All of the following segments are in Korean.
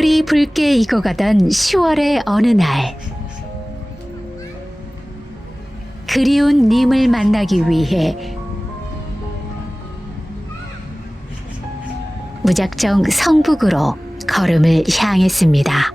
별이 붉게 익어가던 10월의 어느 날 그리운 님을 만나기 위해 무작정 성북으로 걸음을 향했습니다.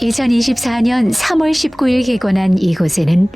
(2024년 3월 19일) 개관한 이곳에는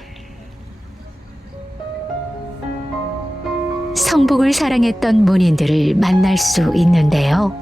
성북을 사랑했던 문인들을 만날 수 있는데요.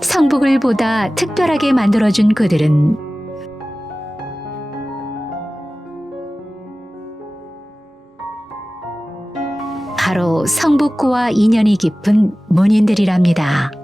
성북을 보다 특별하게 만들어준 그들은 바로 성북구와 인연이 깊은 문인들이랍니다.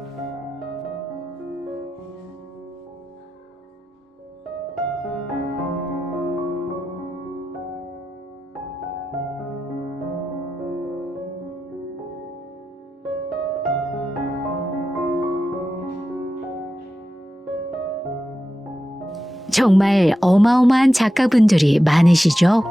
정말 어마어마한 작가분들이 많으시죠?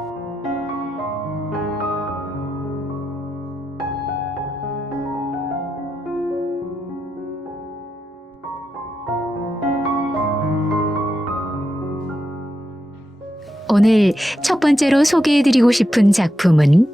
오늘 첫 번째로 소개해드리고 싶은 작품은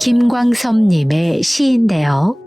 김광섭님의 시인데요.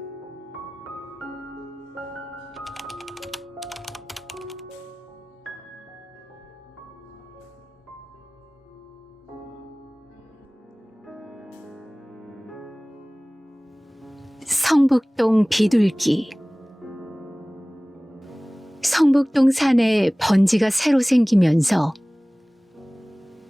성북동 비둘기 성북동 산에 번지가 새로 생기면서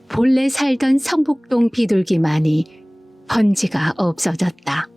본래 살던 성북동 비둘기만이 번지가 없어졌다.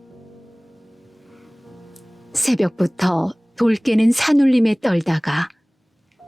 새벽부터 돌 깨는 산울림에 떨다가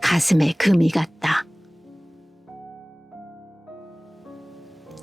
가슴에 금이 갔다.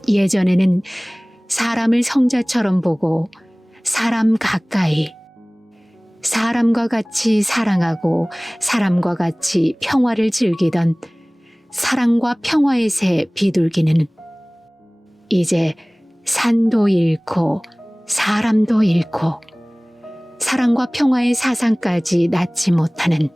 예전에는 사람을 성자처럼 보고 사람 가까이 사람과 같이 사랑하고 사람과 같이 평화를 즐기던 사랑과 평화의 새 비둘기는 이제 산도 잃고 사람도 잃고 사랑과 평화의 사상까지 낳지 못하는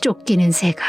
쫓기는 새가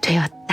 되었다.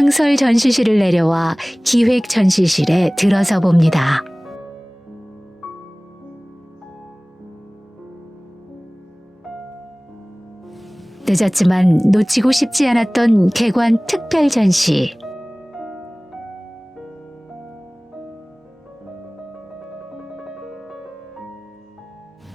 상설 전시실을 내려와 기획 전시실에 들어서 봅니다. 늦었지만 놓치고 싶지 않았던 개관 특별 전시.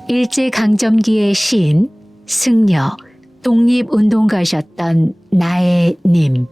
일제 강점기의 시인, 승려, 독립운동가셨던 나의 님.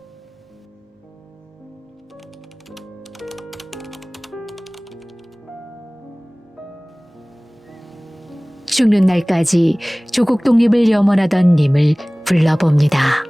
죽는 날까지 조국 독립을 염원하던 님을 불러봅니다.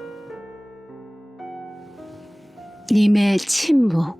님의 침묵.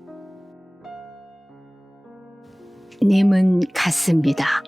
님은 같습니다.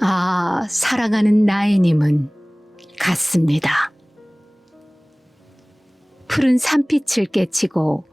아, 사랑하는 나의 님은 같습니다. 푸른 산빛을 깨치고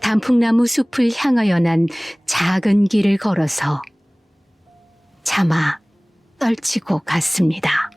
단풍나무 숲을 향하여 난 작은 길을 걸어서 차마 떨치고 갔습니다.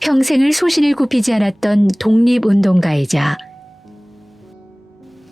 평생을 소신을 굽히지 않았던 독립운동가이자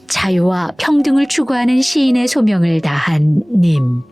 자유와 평등을 추구하는 시인의 소명을 다한 님.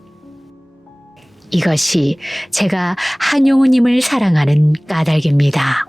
이것이 제가 한용우님을 사랑하는 까닭입니다.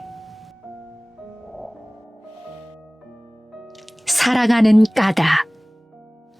사랑하는 까닭.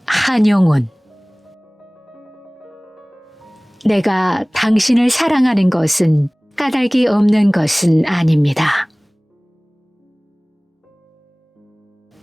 한용운. 내가 당신을 사랑하는 것은 까닭이 없는 것은 아닙니다.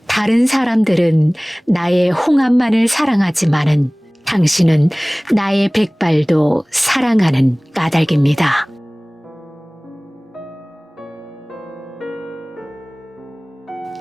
다른 사람들은 나의 홍합만을 사랑하지만은 당신은 나의 백발도 사랑하는 까닭입니다.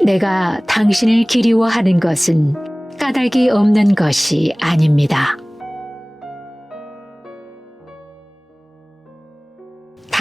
내가 당신을 기리워하는 것은 까닭이 없는 것이 아닙니다.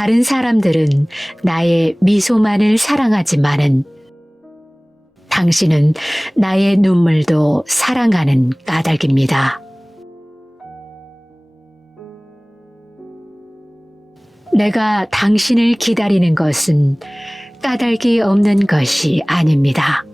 다른 사람들은 나의 미소만을 사랑하지만은 당신은 나의 눈물도 사랑하는 까닭입니다. 내가 당신을 기다리는 것은 까닭이 없는 것이 아닙니다.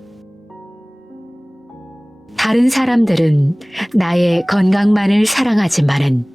다른 사람들은 나의 건강만을 사랑하지만은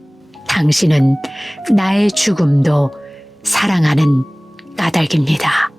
당신은 나의 죽음도 사랑하는 까닭입니다.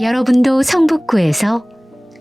여러분도 성북구에서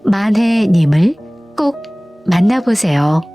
만혜님을 꼭 만나보세요.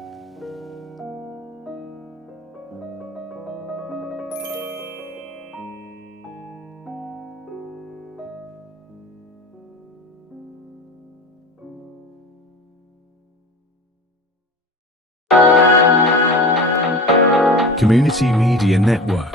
Community Media Network.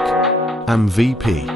MVP.